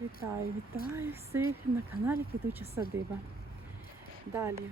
Вітаю, вітаю всіх на каналі Квітуча Садиба. Далі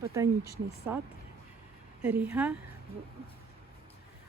ботанічний сад, Ріга.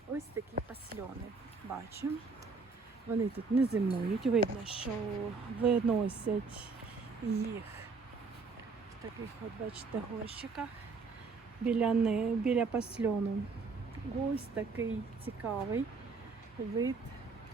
Ось такі пасльони. Бачимо. Вони тут не зимують. Видно, що виносять їх в таких, от, бачите, горщиках біля, не, біля пасльону. Ось такий цікавий вид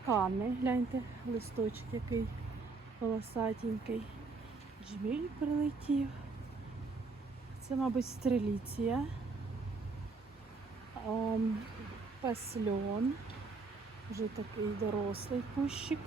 кани. Гляньте, листочок який полосатенький. Джміль прилетів. Це, мабуть, стреліція. Пасльон. Вже такий дорослий кущик.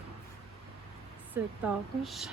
Це також.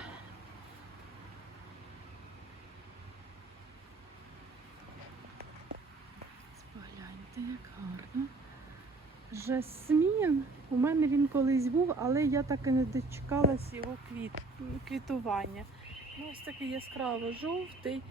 Погляньте, як гарно. Жасмін. У мене він колись був, але я так і не дочекалась його квіт... квітування. Ну, ось такий яскраво жовтий.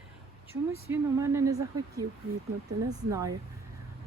Чомусь він у мене не захотів квітнути, не знаю.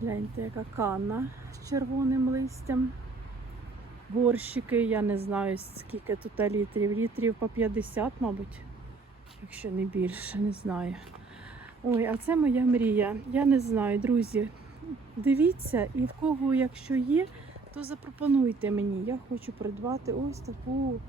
Гляньте, яка канна з червоним листям. Горщики, я не знаю, скільки тут літрів. Літрів по 50, мабуть, якщо не більше, не знаю. Ой, а це моя мрія. Я не знаю, друзі. Дивіться, і в кого, якщо є, то запропонуйте мені. Я хочу придбати ось таку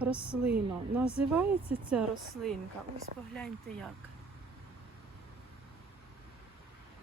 рослину. Називається ця рослинка. Ось погляньте як.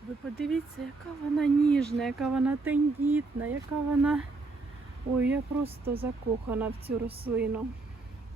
Ви подивіться, яка вона ніжна, яка вона тендітна, яка вона. Ой, я просто закохана в цю рослину.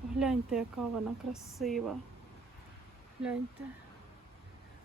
Гляньте, яка вона красива. Гляньте.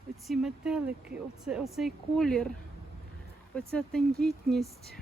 Оці метелики, оце, оцей колір, оця тендітність.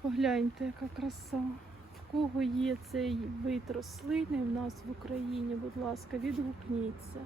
Погляньте, яка краса. В кого є цей вид рослини в нас в Україні, будь ласка, відгукніться.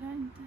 Гляньте.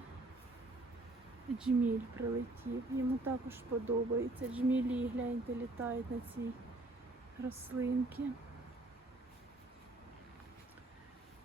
Джміль прилетів. Йому також подобається. Джмілі, гляньте, літають на цій рослинці.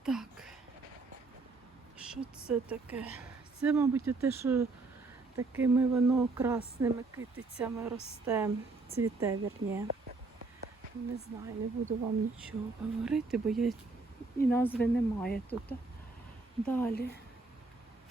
Так. Що це таке? Це, мабуть, те, що такими воно красними китицями росте, цвіте, вірніше. Не знаю, не буду вам нічого говорити, бо є і назви немає тут. Далі.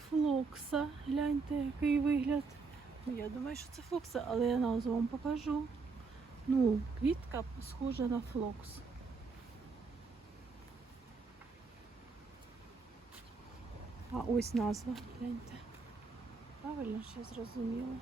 Флокса. Гляньте, який вигляд. Ну, Я думаю, що це флокса, але я назву вам покажу. Ну, квітка схожа на флокс. А ось назва, гляньте. Правильно ще зрозуміла.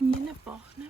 Ні, не пахне.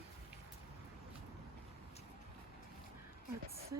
А це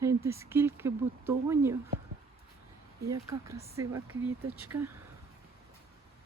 гляньте, скільки бутонів. Яка красива квіточка.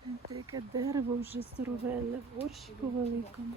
Гляньте, яке дерево вже здоровенне в горщику великому.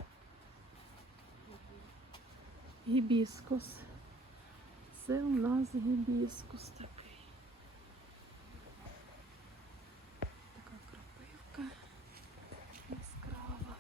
Гібіскус. Це у нас гібіскус такий. Така кропивка яскрава.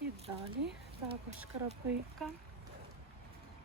І далі також крапивка.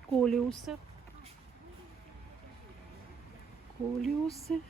Коліуси. Коліуси.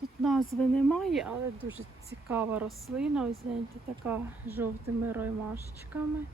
Тут назви немає, але дуже цікава рослина. Ось гляньте, така жовтими роймашечками.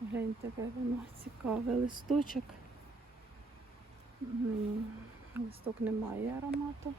Гляньте, яке воно цікаве листочок. Листок не має аромату.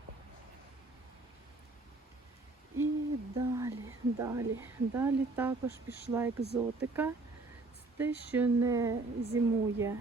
І далі, далі, далі також пішла екзотика. Це те, що не зимує.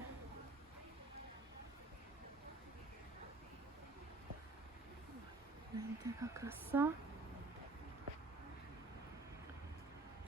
Яка краса.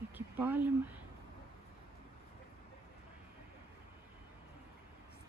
Такі пальми.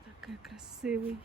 Такий красивий.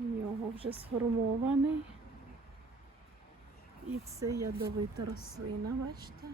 У нього вже сформований. І це ядовита рослина, бачите?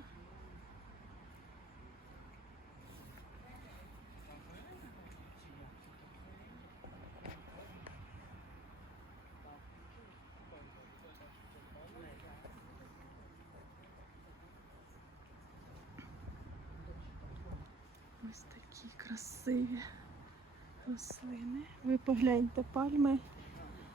Ось такі красиві рослини. Ви погляньте пальми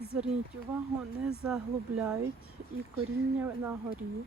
Зверніть увагу, не заглубляють і коріння на горі.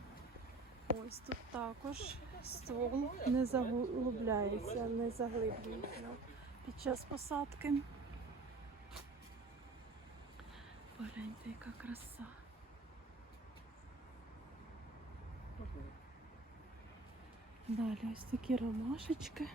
Ось тут також ствол не заглубляється, не заглиблюється під час посадки. Погляньте, яка краса. Далі ось такі ромашечки.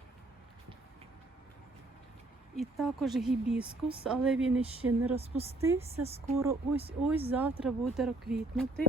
І також гібіскус, але він іще не розпустився. Скоро ось ось завтра буде квітнути.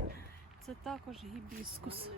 Це також гібіскус.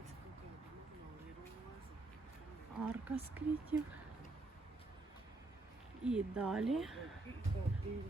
Арка з квітів. І далі.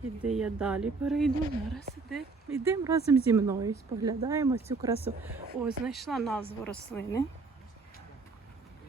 І де я далі перейду? Зараз іде. Йдемо разом зі мною. Споглядаємо цю красу. О, знайшла назву рослини.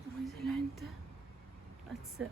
Ось гляньте. А це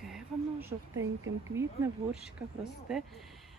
отаке воно жовтеньким квітне, в горщиках росте.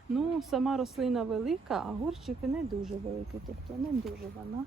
Ну, сама рослина велика, а горщики не дуже великі. Тобто не дуже вона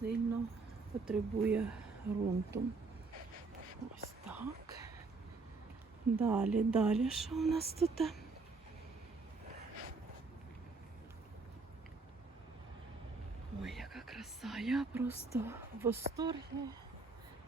сильно потребує ґрунту. Ось так. Далі, далі, що у нас тут? Ой, яка краса! Я просто в восторгі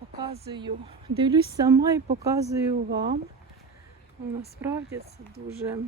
показую. Дивлюсь сама і показую вам. Ну, Насправді це дуже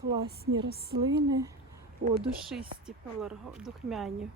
класні рослини. О, душисті пеларго... духмяні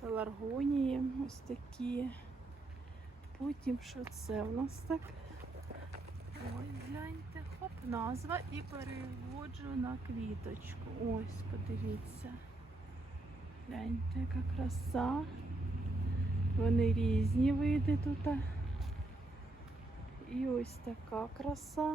пеларгонії. Ось такі. Потім що це у нас так? Ой, гляньте, хоп, назва і переводжу на квіточку. Ось, подивіться. Гляньте, яка краса. Вони різні види тут. І ось така краса.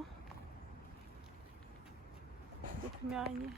Духмяні.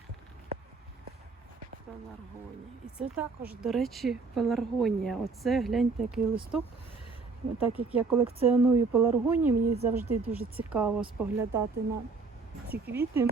Пеларгонія. І це також, до речі, пеларгонія. Оце гляньте, який листок. Так як я колекціоную пеларгонії, мені завжди дуже цікаво споглядати на ці квіти.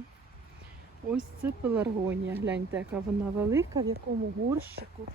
Ось це пеларгонія. Гляньте, яка вона велика, в якому горщику.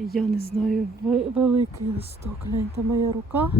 Я не знаю, великий листок. Гляньте, моя рука.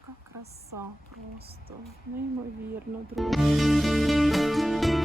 Яка краса просто, неймовірно, друзі.